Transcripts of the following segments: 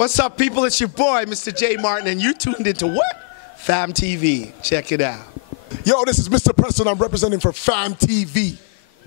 What's up, people? It's your boy, Mr. J. Martin, and you tuned into what? Fam TV. Check it out. Yo, this is Mr. Preston. I'm representing for Fam TV.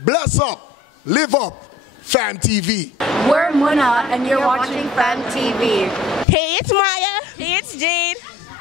Bless up, live up, Fam TV. We're Muna, and you're watching Fam TV. Hey, it's Maya. Hey, it's Jade.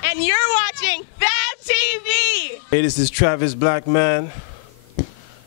And you're watching Fam TV. Hey, this is Travis Blackman.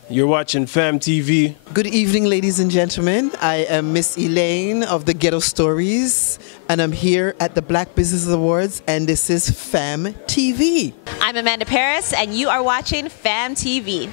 You're watching Fam TV. Good evening, ladies and gentlemen. I am Miss Elaine of the Ghetto Stories, and I'm here at the Black Business Awards, and this is Fam TV. I'm Amanda Paris, and you are watching Fam TV.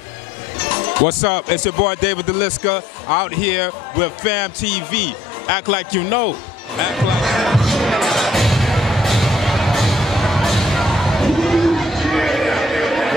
What's up? It's your boy David Deliska out here with Fam TV. Act like you know. Act like.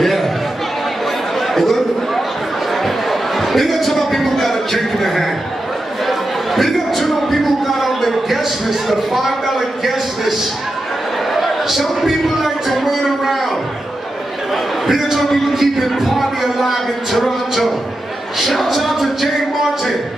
Yeah. You good? Big up to the people who got a drink in their hand. Big up to the people who got on the the $5 guest list. Some people like to wait around. The people keeping party alive in Toronto. Shouts out to Jay Martin.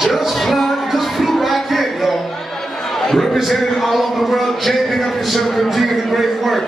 Just fly, just flew back in, yo. Representing all over the world. Jay, big up yourself, continue the great work.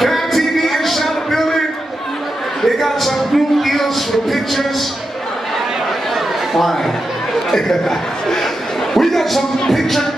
Fam TV inside the building. They got some group deals for pictures. Fine. some picture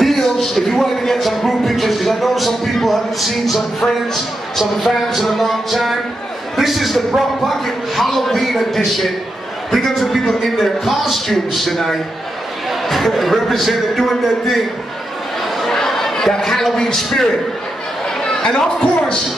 deals if you want to get some group pictures because I know some people haven't seen some friends, some fans in a long time. This is the Bruk Pocket Halloween edition. We got some people in their costumes tonight, representing, doing their thing. That Halloween spirit. And of course,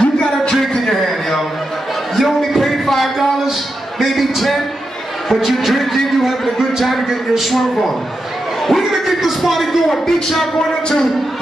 you got a drink in your hand, yo. You only paid five dollars, maybe ten, but you're drinking, You're having a good time, and getting your swerve on. This party going. Big shout going out to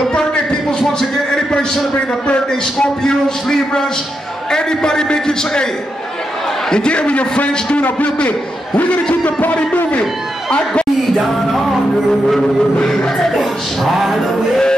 the birthday peoples once again. Anybody celebrating a birthday, Scorpios, Libras, anybody making say, hey, you get with your friends doing a real big. We're gonna keep the party moving. I go down under, shine away.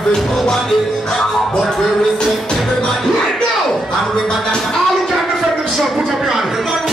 Nothing nobody, but we respect everybody. Right now. And we than All who can defend themselves, put up your hand.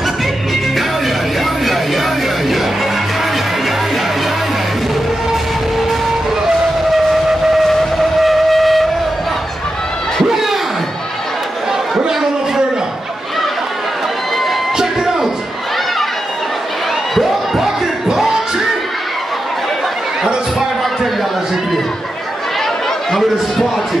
Now there's five or ten dollars in here. Now it is party.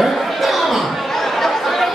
Eh? Nah.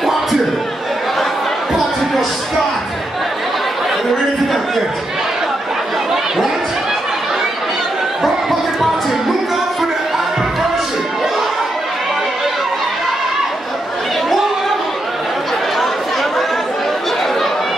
Party. Party just start. You're ready for that. Right? Rock party party. Look out for the other person. What?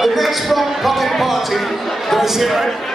The next rock party party. Let right.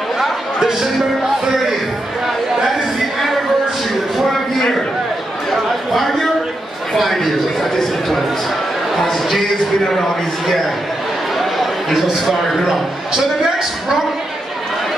December 30th. That is the anniversary, the 12th year. Five year? Five years. I just said 20s. As Jay's been around, he's, yeah. He's just started around. So the next Bruk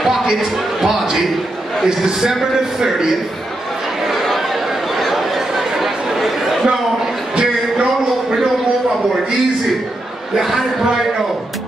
Pocket Party is December the 30th. No, Jay, don't, we don't move aboard. Easy. You're high pride now.